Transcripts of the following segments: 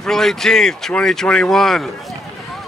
April 18th, 2021.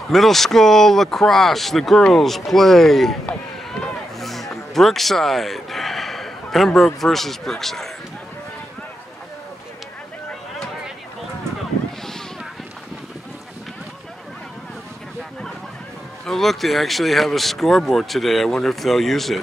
Middle school lacrosse. The girls play Brookside. Pembroke versus Brookside. Oh look, they actually have a scoreboard today. I wonder if they'll use it.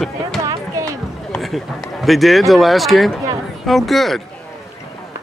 last game. They did the last game? Oh good.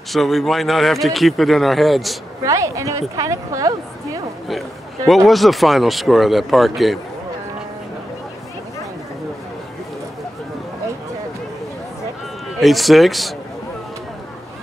So we might not have to keep it in our heads. Right, and it was kind of close too. Yeah. What was the final score of that park game? Eight six.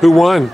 Who won?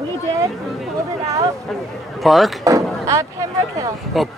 We did. We pulled it out. Park? Uh, Pembroke Hill. Oh,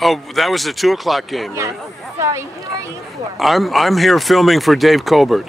oh, that was the two o'clock game, right? Yes. Sorry, who are you for? I'm I'm here filming for Dave Colbert.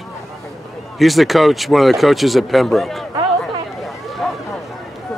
He's the coach, one of the coaches at Pembroke. Oh.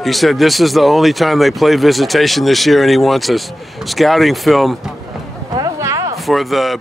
He said this is the only time they play visitation this year, and he wants a scouting film Oh, wow. for the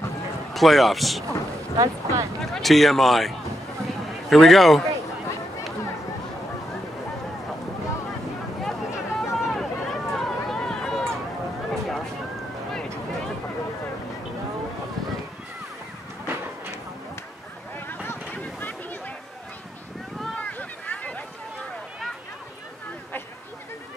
playoffs. Oh, That's fun. TMI. Here we go.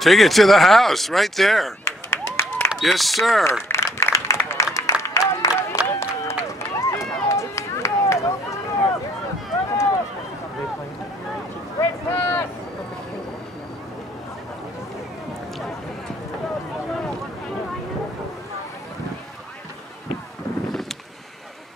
Take it to the house, right there. Yes, sir.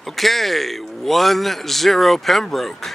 Okay, one zero Pembroke.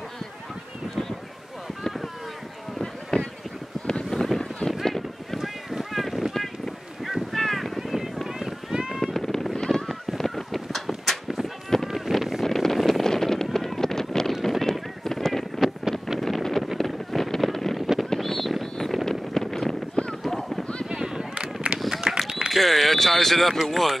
Okay, that ties it up at one.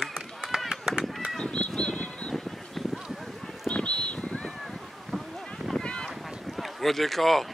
What'd they call?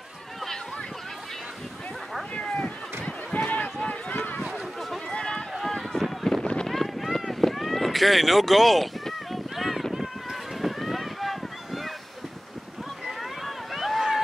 Okay, no goal.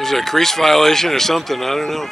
It a crease violation or something? I don't know.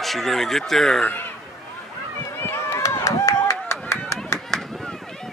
Is she going to get there?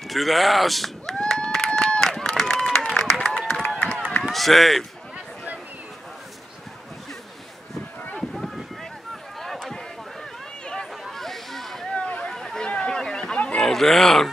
To the house. Save. Ball down.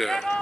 there.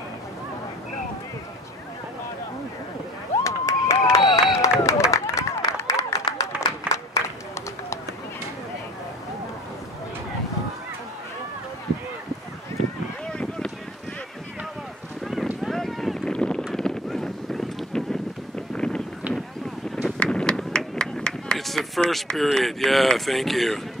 first period. Yeah, thank you.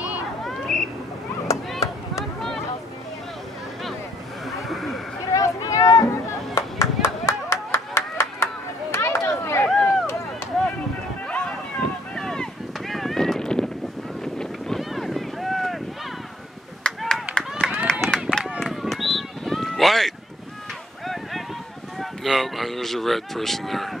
there's a red person there.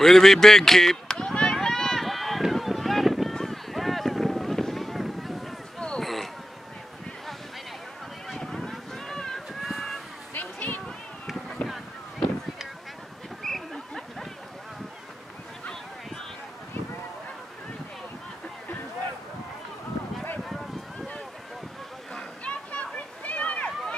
Way to be big, Keep.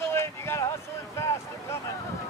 hustle in. You got to hustle in fast. They're coming.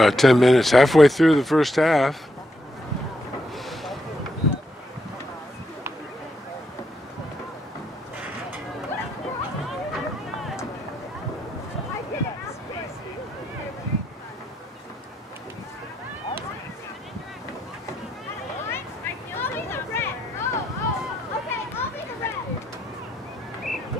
about 10 minutes, halfway through the first half.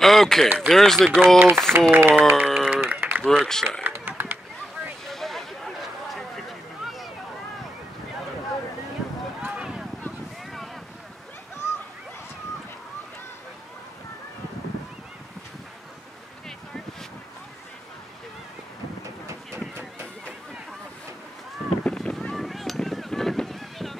Okay, there's the goal for Brookside.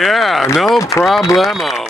Yeah, no problemo.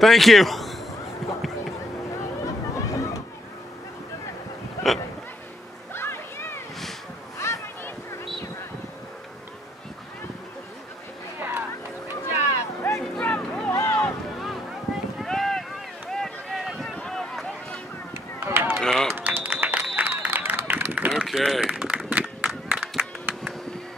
Thank you.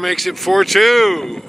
Makes it four two.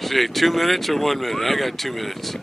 See, two minutes or one minute? I got two minutes.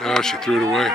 Oh, threw it away.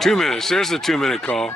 Two minutes. There's the two minute call.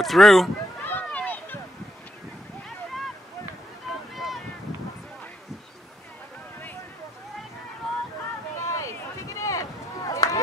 Got through.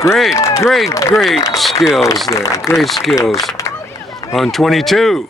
Great, great, great skills there. Great skills on 22.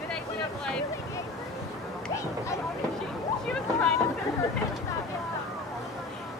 Good idea, Blake. She, she was trying to fit her in.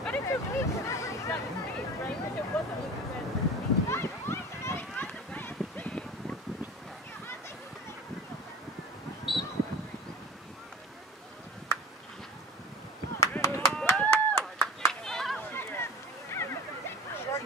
But it's okay because she got the space, right? If it wasn't what you said.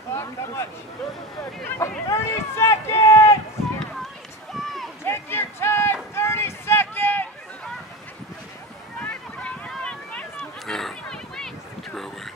How much? 30 seconds! Take your time, 30 seconds! Yeah, throw away.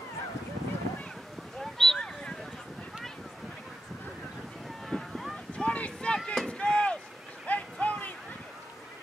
Twenty seconds, girls! Hey, Tony!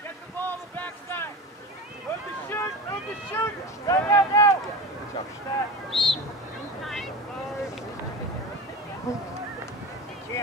Get the ball on the backside. Move the shoot! Move the shoot! Go, go, go! Can't head down.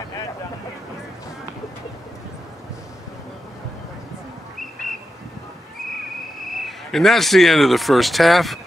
And that's the end of the first half.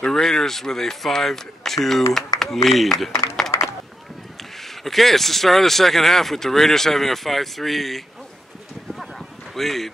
The Raiders with a 5-2 lead. Okay, it's the start of the second half with the Raiders having a 5-3 lead.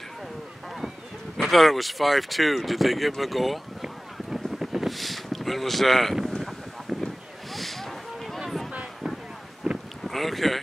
I thought it was 5-2. Did they give him a goal? When was that? Okay.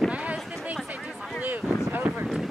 My husband thinks it just blew over to the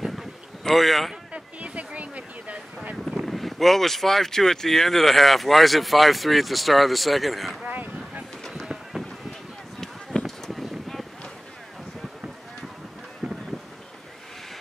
Oh yeah. He's agreeing with you, though. Well, it was 5-2 at the end of the half. Why is it 5-3 at the start of the second half? Right.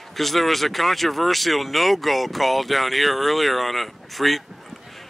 Because there was a controversial no-goal call down here earlier on a free,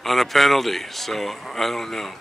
on a penalty. So I don't know.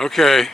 Okay.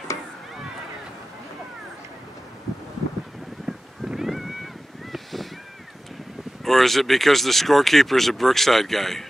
Or is it because the scorekeeper is a Brookside guy?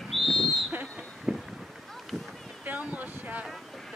Film will show.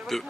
The The-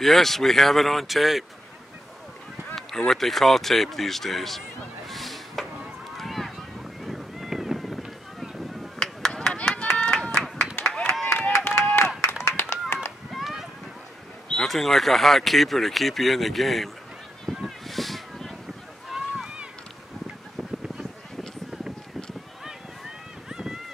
Yes, we have it on tape. Or what they call tape these days. Nothing like a hot keeper to keep you in the game.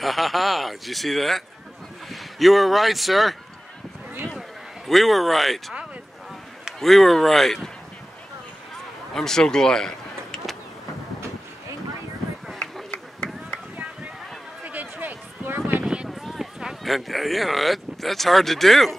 Ha ha ha. Did you see that? You were right, sir. We were right. We were right. I'm so glad. And uh, you know that that's hard to do.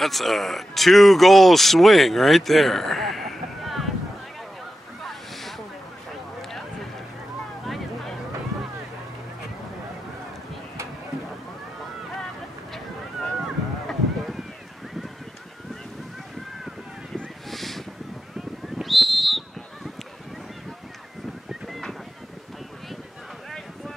That's a two-goal swing right there.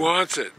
wants it.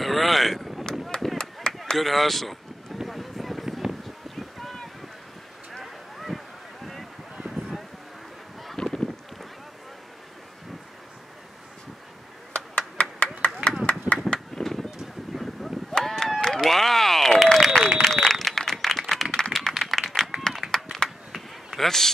All right. Good hustle.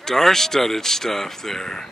star-studded stuff there.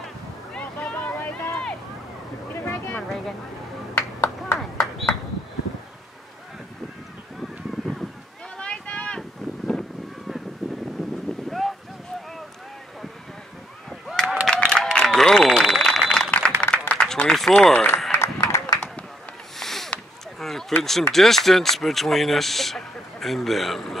putting some distance between us and them.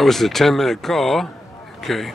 That was the 10 minute call. Okay.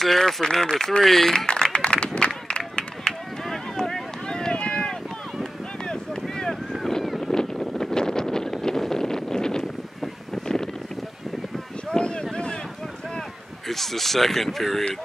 There for number three. It's the second period,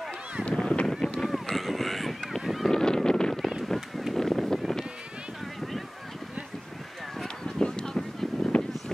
by the way.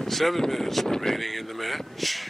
Seven minutes remaining in the match.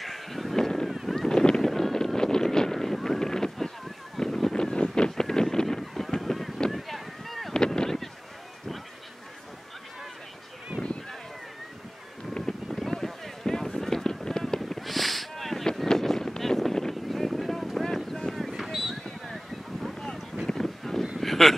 Proper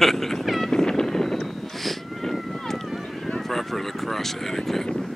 lacrosse etiquette.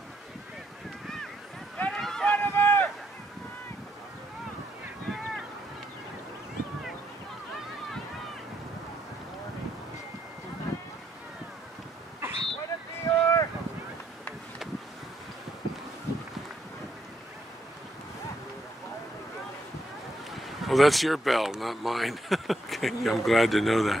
That's your bell, not mine. okay, I'm glad to know that.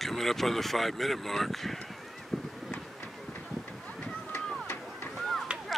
Coming up on the five minute mark.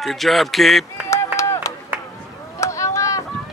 Good job, Keep. Ella! Go, Ella.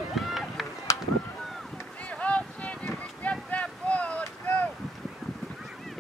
See how see if you can get that ball. Let's go.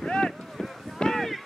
Good. Good.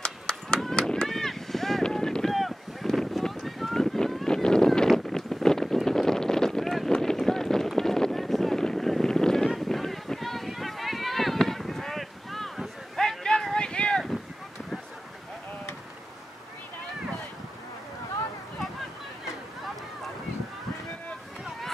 Good. Let's go.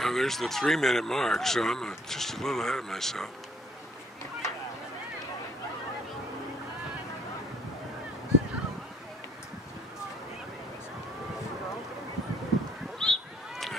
Oh, there's the three minute mark, so I'm just a little ahead of myself.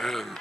And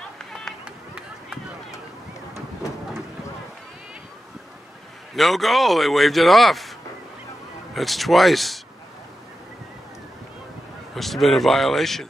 no goal. They waved it off. That's twice. Must have been a violation.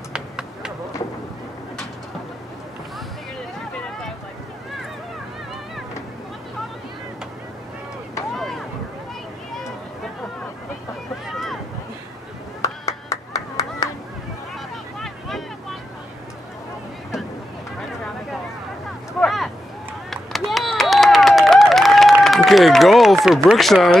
Okay, goal for Brookside.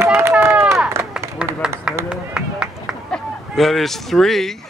That is three.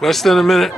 Less than a minute.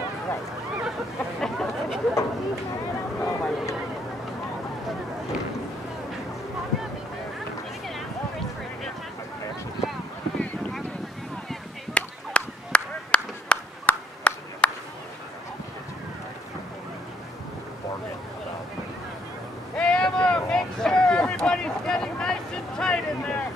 Make sure everybody's getting nice and tight in there.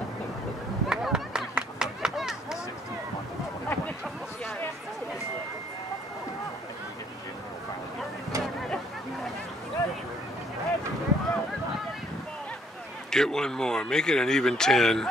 Get one more. Make it an even 10.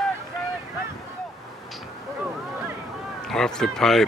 Off the pipe.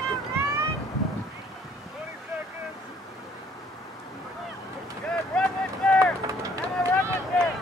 20 seconds. Good, run with there. Emma, run with there.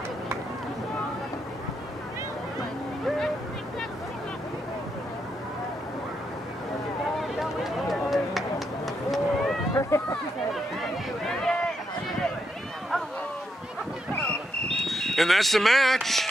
And that's the match.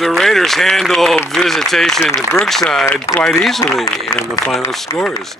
The Raiders handle visitation to Brookside quite easily, and the final score is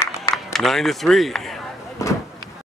9 to 3.